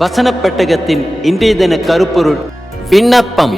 வசன பெட்டகத்தின் இன்றைய தின கருப்பொருள் விண்ணப்பம்.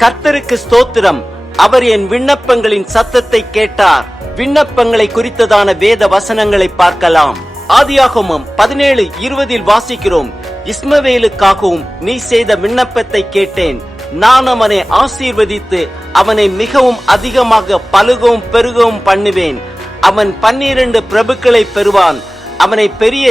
கர்த்தருக்கு ஸ்தோத்திரம். அவர் என் விண்ணப்பங்களின் சத்தத்தை கேட்டார். விண்ணப்பங்களை குறித்ததான வேத வசனங்களை பார்க்கலாம். ஆதியாகமம் பதினேழு இருபதில் வாசிக்கிறோம். இஸ்மவேலுக்காகவும் நீ செய்த விண்ணப்பத்தை கேட்டேன். நான் அவனை ஆசீர்வதித்து அவனை மிகவும் அதிகமாக பழுகவும் பெருகவும் பண்ணுவேன். அவன் பன்னிரண்டு பிரபுக்களை பெறுவான். அவனை பெரிய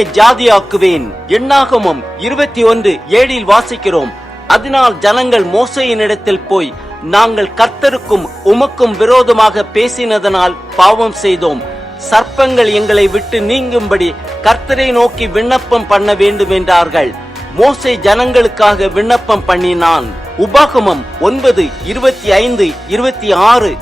ஜாதியாக்குவேன். எண்ணாகமும் இருபத்தி ஒன்று ஏழில் வாசிக்கிறோம். அதனால் ஜனங்கள் மோசையினிடத்தில் போய் நாங்கள் கர்த்தருக்கும் உமக்கும் விரோதமாக பேசினதனால் பாவம் செய்தோம். சர்ப்பங்கள் எங்களை விட்டு நீங்கும்படி கர்த்தரை நோக்கி விண்ணப்பம் பண்ண வேண்டும் என்றார்கள் மோசை ஜனங்களுக்காக விண்ணப்பம் பண்ணினான். உபாகமம் ஒன்பது இருபத்தி ஐந்து இருபத்தி ஆறு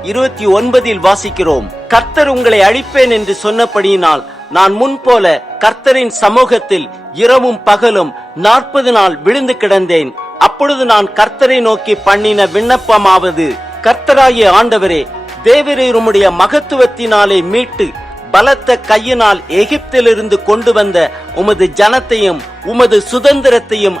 இருபத்தி ஒன்பதில் வாசிக்கிறோம். கர்த்தர் உங்களை அழிப்பேன் என்று சொன்னபடியினால் நான் முன்போல கர்த்தரின் சமூகத்தில் இரவும் பகலும் நாற்பது நாள் விழுந்து கிடந்தேன். அப்பொழுது நான் கர்த்தரை நோக்கி பண்ணின விண்ணப்பமாவது கர்த்தராகிய ஆண்டவரே தேவரீர் உம்முடைய மகத்துவத்தினாலே மீட்டு பலத்த கையினால் எகிப்திலிருந்து கொண்டு வந்த உமது ஜனத்தையும் உமது சுதந்திரத்தையும்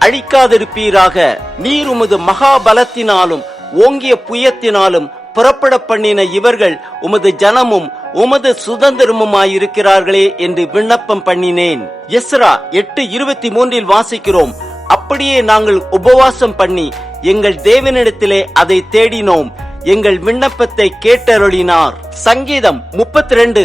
அழிக்காதிருப்பீராக. நீர் உமது மகாபலத்தினாலும் ஓங்கிய புயத்தினாலும் புறப்பட பண்ணின இவர்கள் உமது ஜனமும் உமது சுதந்திரமுமாயிருக்கிறார்களே என்று விண்ணப்பம் பண்ணினேன். எஸ்ரா எட்டு இருபத்தி மூன்றில் வாசிக்கிறோம். அப்படியே நாங்கள் உபவாசம் பண்ணி எங்கள் தேவனிடத்திலே அதை தேடினோம். எங்கள் விண்ணப்பத்தை கேட்டருளினார். சங்கீதம் முப்பத்தி ரெண்டு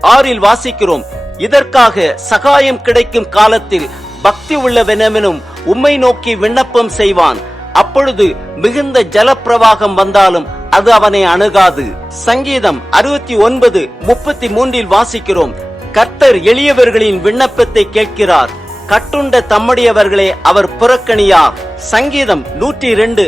ஆறில் வாசிக்கிறோம். இதற்காக சகாயம் கிடைக்கும் காலத்தில் பக்தி உள்ளவனவனும் உம்மை நோக்கி விண்ணப்பம் செய்வான். அப்பொழுது மிகுந்த ஜலப்பிரவாகம் வந்தாலும் அது அவனை அணுகாது. சங்கீதம் அறுபத்தி ஒன்பது முப்பத்தி மூன்றில் வாசிக்கிறோம். கர்த்தர் எளியவர்களின் விண்ணப்பத்தை கேட்கிறார். கட்டுண்ட தம்முடையவர்களே அவர் புறக்கணியார் சங்கீதம் நூற்றி இரண்டு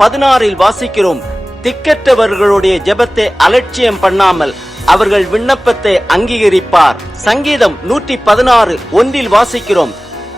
பதினாறில் வாசிக்கிறோம். திக்கற்றவர்களுடைய ஜெபத்தை அலட்சியம் பண்ணாமல் அவர்கள் விண்ணப்பத்தை அங்கீகரிப்பார். சங்கீதம் நூற்றி பதினாறு ஒன்றில் வாசிக்கிறோம்.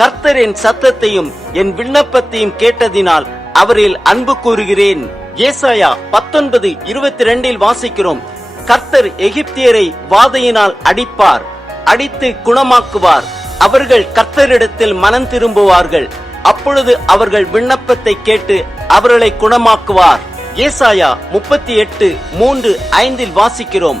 கர்த்தரின் சத்தத்தையும் என் விண்ணப்பத்தையும் கேட்டதினால் அவரில் அன்பு கூறுகிறேன். ஏசாயா பத்தொன்பது இருபத்தி ரெண்டில் வாசிக்கிறோம். கர்த்தர் எகிப்தியரை வாதையினால் அடிப்பார் அடித்து குணமாக்குவார். அவர்கள் கர்த்தரிடத்தில் மனம் திரும்புவார்கள். அப்பொழுது அவர்கள் விண்ணப்பத்தை கேட்டு அவர்களை குணமாக்குவார். ஏசாயா முப்பத்தி எட்டு மூன்று ஐந்தில் வாசிக்கிறோம்.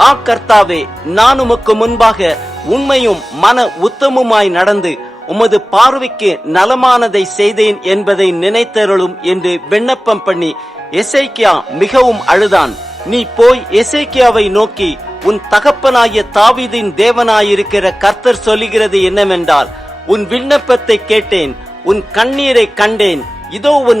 ஆ கர்த்தாவே நான் உமக்கு முன்பாக உண்மையும் மன உத்தமுமாய் நடந்து உமது பார்வைக்கு நலமானதை செய்தேன் என்பதை நினைத்தருளும் என்று விண்ணப்பம் பண்ணி எசேக்கியா மிகவும் அழுதான். நீ போய் எசேக்கியாவை நோக்கி உன் தகப்பனாகிய தாவிதின் தேவனாயிருக்கிற கர்த்தர் சொல்லுகிறது என்னவென்றால் உன் விண்ணப்பத்தை கேட்டேன் உன் கண்ணீரை கண்டேன். இதோ உன்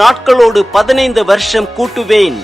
நாட்களோடு பதினைந்து வருஷம் கூட்டுவேன்.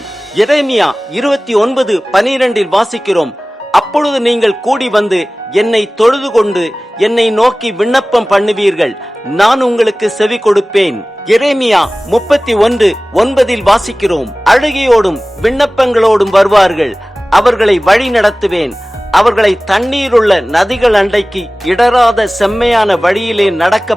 எரேமியா இருபத்தி ஒன்பது பனிரெண்டில் வாசிக்கிறோம். அப்பொழுது நீங்கள் கூடி வந்து என்னை தொழுது கொண்டு என்னை நோக்கி விண்ணப்பம் பண்ணுவீர்கள். நான் உங்களுக்கு செவி கொடுப்பேன். எரேமியா முப்பத்தி ஒன்று ஒன்பதில் வாசிக்கிறோம். அழுகையோடும் விண்ணப்பங்களோடும் வருவார்கள். அவர்களை வழி நடத்துவேன். அவர்களை தண்ணீருள்ள நதிகள் அண்டைக்கு இடராத செம்மையான வழியிலே நடக்க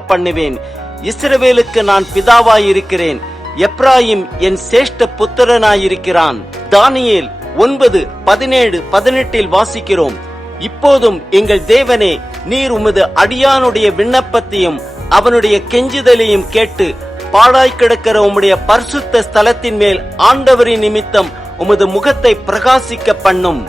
பண்ணுவேன். இஸ்ரவேலுக்கு நான் பிதாவாயிருக்கிறேன். எப்ராஹிம் என் சேஷ்ட புத்திரனாயிருக்கிறான். தானியேல் ஒன்பது பதினேழு பதினெட்டில் வாசிக்கிறோம். இப்போதும் எங்கள் தேவனே நீர் உமது அடியானுடைய விண்ணப்பத்தையும் அவனுடைய கெஞ்சுதலையும் கேட்டு பாழாய் கிடக்கிற உம்முடைய பரிசுத்த ஸ்தலத்தின் மேல் ஆண்டவரின் நிமித்தம் உமது முகத்தை பிரகாசிக்க பண்ணும்.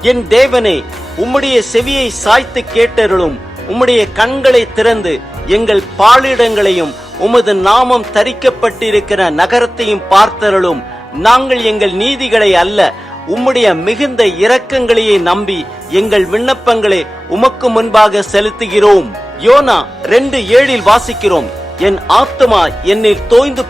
என் தேவனே உம்முடைய செவியை சாய்த்து கேட்டருளும். உம்முடைய கண்களை திறந்து எங்கள் பாலிடங்களையும் உமது நாமம் தரிக்கப்பட்டிருக்கிற நகரத்தையும் பார்த்தருளும். நாங்கள் எங்கள் நீதிகளை அல்ல உம்முடைய மிகுந்த இரக்கங்களையே நம்பி எங்கள் விண்ணப்பங்களை உமக்கு முன்பாக செலுத்துகிறோம். யோனா ரெண்டு ஏழில் வாசிக்கிறோம். என் ஆத்மா என்னில் தோய்ந்து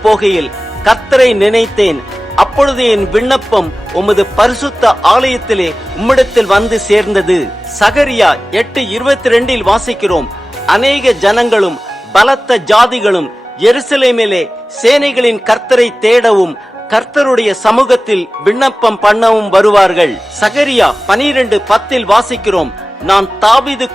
போகையில் கர்த்தரை நினைத்தேன். அப்பொழுது என் விண்ணப்பம் உமது பரிசுத்த ஆலயத்திலே உம்மிடத்தில் வந்து சேர்ந்தது. சகரியா எட்டு இருபத்தி ரெண்டில் வாசிக்கிறோம். அநேக ஜனங்களும் பலத்த ஜாதிகளும் எருசலேமிலே சேனைகளின் கர்த்தரை தேடவும் கர்த்தருடைய சமூகத்தில் விண்ணப்பம் பண்ணவும் வருவார்கள். சகரியா பனிரெண்டு பத்தில் வாசிக்கிறோம். நான் தாவிது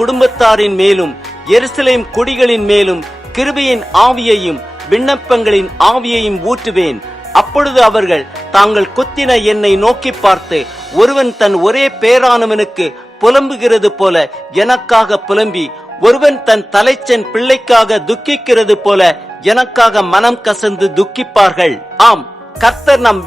குடும்பத்தாரின் மேலும் எருசலேம் குடிகளின் மேலும் கிருபையின் ஆவியையும் விண்ணப்பங்களின் ஆவியையும் ஊற்றுவேன் அப்பொழுது அவர்கள் தாங்கள் குத்தின என்னை நோக்கி பார்த்து ஒருவன் தன் ஒரே பேரானவனுக்கு புலம்புகிறது போல எனக்காக புலம்பி ஒருவன் தன் தலைச்சன் பிள்ளைக்காக துக்கிக்கிறது போல எனக்காக மனம் கசந்து துக்கிப்பார்கள். ஆம் கர்த்தர் நம்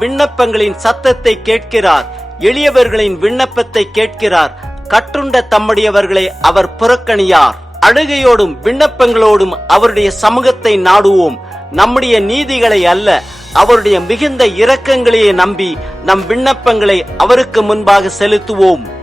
விண்ணப்பங்களின் சத்தத்தை கேட்கிறார். எளியவர்களின் விண்ணப்பத்தை கேட்கிறார். கற்றுண்ட தம்முடையவர்களை அவர் புறக்கணியார். அழுகையோடும் விண்ணப்பங்களோடும் அவருடைய சமூகத்தை நாடுவோம். நம்முடைய நீதிகளை அல்ல அவருடைய மிகுந்த இரக்கங்களையே நம்பி நம் விண்ணப்பங்களை அவருக்கு முன்பாக செலுத்துவோம்.